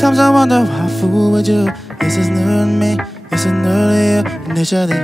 Sometimes I wonder how fool with you. This is new to me, this is new to you. Initially,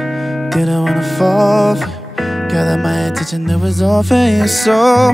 didn't wanna fall for you. Gather my attention, it was all for you. So,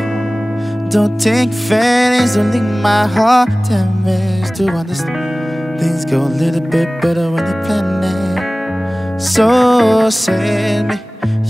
don't take feelings, don't leave my heart damaged to understand. Things go a little bit better when you plan it. So, send me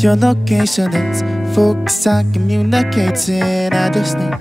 your location, let's focus on communicating. I just need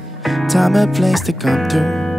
time and place to come through.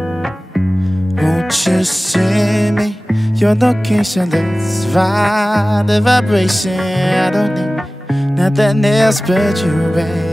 Won't you send me your location? Let's ride the vibration. I don't need nothing else but you, babe.